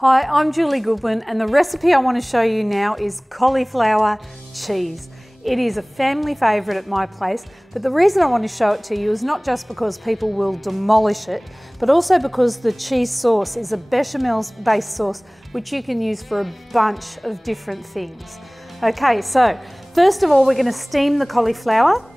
Hi, I'm Julie Goodwin and the recipe I want to show you now is cauliflower cheese. It is a family favourite at my place, but the reason I want to show it to you is not just because people will demolish it, but also because the cheese sauce is a bechamel based sauce which you can use for a bunch of different things. Okay, so first of all we're going to steam the cauliflower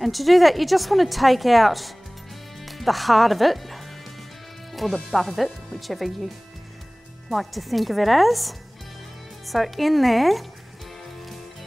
and to do that you just want to take out the heart of it or the butt of it, whichever you like to think of it as. So in there,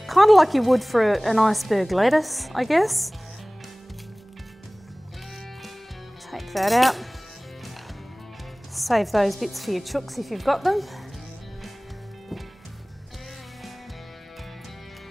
kind of like you would for an iceberg lettuce, I guess. Take that out. Save those bits for your chooks if you've got them.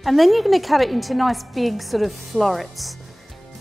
And then you're going to cut it into nice big sort of florets,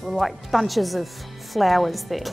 or like bunches of flowers there.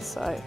So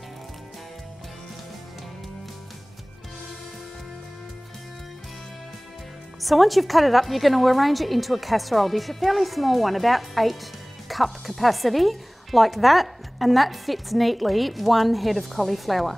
So once you've cut it up, you're going to arrange it into a casserole dish, a fairly small one, about eight cup capacity, like that, and that fits neatly one head of cauliflower.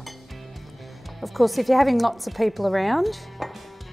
Of course, if you're having lots of people around,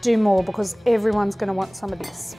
do more because everyone's going to want some of this.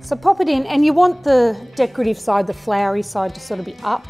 So pop it in and you want the decorative side, the flowery side to sort of be up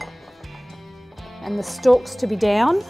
and the stalks to be down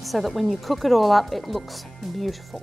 so that when you cook it all up, it looks beautiful.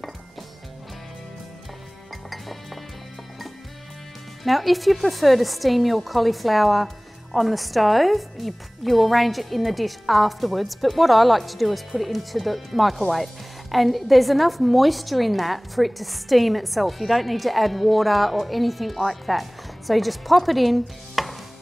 Now, if you prefer to steam your cauliflower on the stove, you, you arrange it in the dish afterwards, but what I like to do is put it into the microwave. And there's enough moisture in that for it to steam itself. You don't need to add water or anything like that. So you just pop it in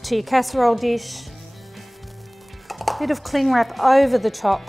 to your casserole dish, bit of cling wrap over the top,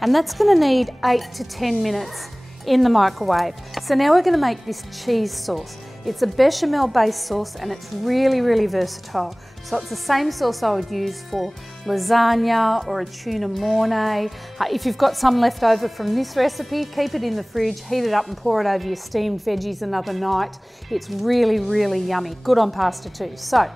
and that's gonna need eight to 10 minutes in the microwave. So now we're gonna make this cheese sauce. It's a bechamel based sauce and it's really, really versatile. So it's the same sauce I would use for lasagna or a tuna mornay. Uh, if you've got some left over from this recipe, keep it in the fridge, heat it up and pour it over your steamed veggies another night. It's really, really yummy. Good on pasta too. So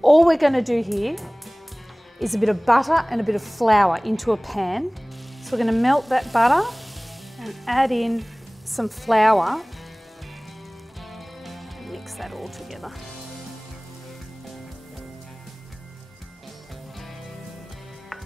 all we're gonna do here is a bit of butter and a bit of flour into a pan. So we're gonna melt that butter and add in some flour that all together.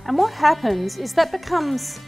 And what happens is that becomes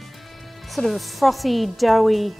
sort of a frothy, doughy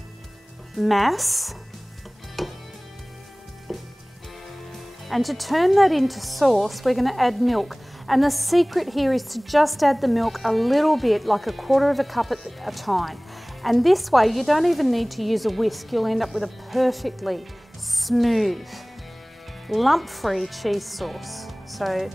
mass. And to turn that into sauce, we're going to add milk. And the secret here is to just add the milk a little bit, like a quarter of a cup at a time. And this way, you don't even need to use a whisk. You'll end up with a perfectly smooth lump-free cheese sauce. So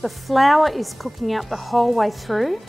the flour is cooking out the whole way through.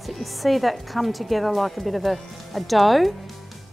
So you see that come together like a bit of a, a dough.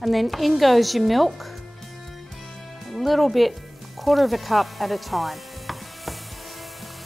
And then in goes your milk, a little bit, quarter of a cup at a time.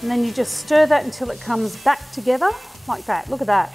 And then you just stir that until it comes back together like that. Look at that.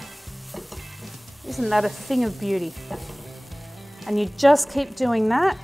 Isn't that a thing of beauty? And you just keep doing that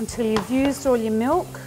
until you've used all your milk.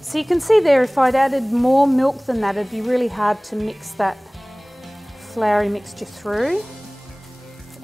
So you can see there if I'd added more milk than that it'd be really hard to mix that floury mixture through.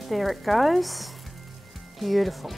There it goes. Beautiful.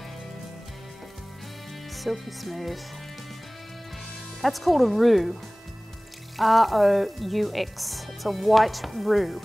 Silky smooth. That's called a roux. R-O-U-X. It's a white roux.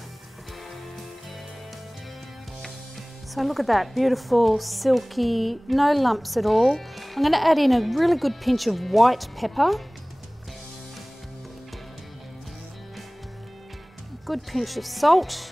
So look at that, beautiful, silky, no lumps at all. I'm going to add in a really good pinch of white pepper. A good pinch of salt.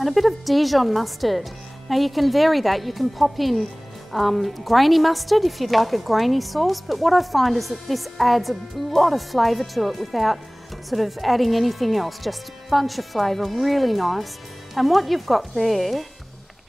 And a bit of Dijon mustard. Now you can vary that. You can pop in um, grainy mustard if you'd like a grainy sauce, but what I find is that this adds a lot of flavour to it without sort of adding anything else, just a bunch of flavour, really nice. And what you've got there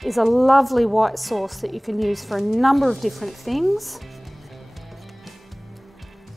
is a lovely white sauce that you can use for a number of different things.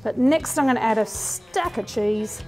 But next I'm going to add a stack of cheese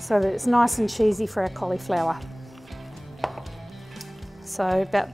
so that it's nice and cheesy for our cauliflower. So about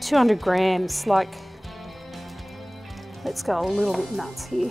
200 grams, like, let's go a little bit nuts here.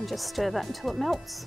And just stir that until it melts.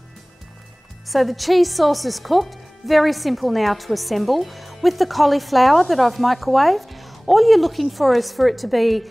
So the cheese sauce is cooked, very simple now to assemble. With the cauliflower that I've microwaved, all you're looking for is for it to be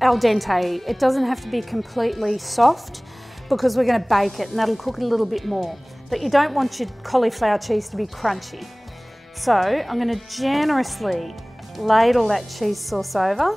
al dente. It doesn't have to be completely soft because we're going to bake it and that'll cook it a little bit more. But you don't want your cauliflower cheese to be crunchy. So I'm going to generously ladle that cheese sauce over.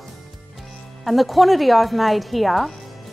And the quantity I've made here,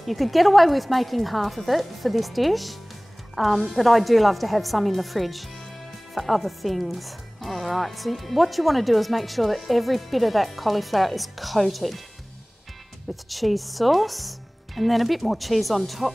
you could get away with making half of it for this dish, um, but I do love to have some in the fridge for other things. All right, so what you want to do is make sure that every bit of that cauliflower is coated with cheese sauce and then a bit more cheese on top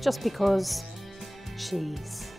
just because cheese.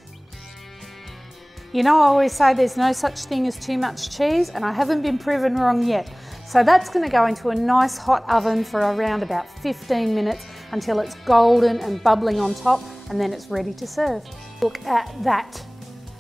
You know I always say there's no such thing as too much cheese and I haven't been proven wrong yet. So that's going to go into a nice hot oven for around about 15 minutes until it's golden and bubbling on top and then it's ready to serve. Look at that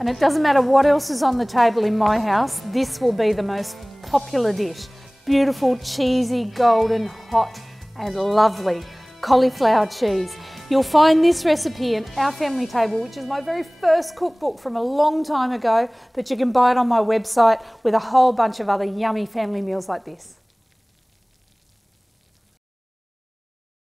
and it doesn't matter what else is on the table in my house, this will be the most popular dish. Beautiful, cheesy, golden, hot and lovely cauliflower cheese. You'll find this recipe in Our Family Table, which is my very first cookbook from a long time ago, but you can buy it on my website with a whole bunch of other yummy family meals like this.